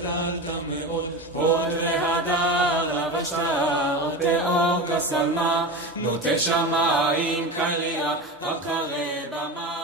גדלת מאוד. הוד והדר לבשת עותאו כשלמה, נוטה שמיים קריאה, אחרי במה